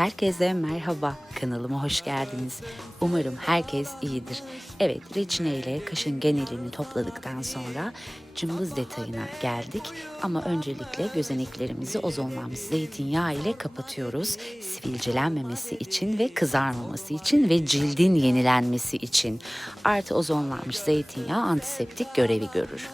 Herkese merhaba. Kanalıma hoş geldiniz. Umarım herkes iyidir. Evet, reçine ile kaşın genelini topladıktan sonra cımbız detayına geldik. Ama öncelikle gözeneklerimizi ozonlanmış zeytinyağı ile kapatıyoruz. Sivilcelenmemesi için ve kızarmaması için ve cildin yenilenmesi için. Artı ozonlanmış zeytinyağı antiseptik görevi görür.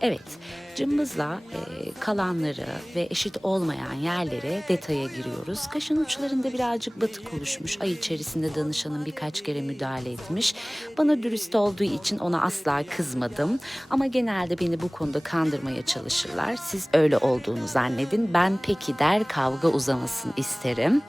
Evet, cımbızla e, kalanları ve eşit olmayan yerlere detaya giriyoruz. Kaşın uçlarında birazcık batık oluşmuş. Ay içerisinde danışanın birkaç kere müdahale etmiş. Bana dürüst olduğu için ona asla kızmadım. Ama genelde beni bu konuda kandırmaya çalışırlar. Siz öyle olduğunu zannedin. Ben peki der kavga uzamasın isterim.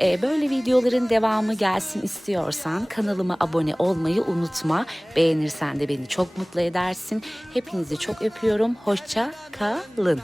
Ee, böyle videoların devamı gelsin istiyorsan kanalıma abone olmayı unutma. Beğenirsen de beni çok mutlu edersin. Hepinizi çok öpüyorum. Hoşça kalın.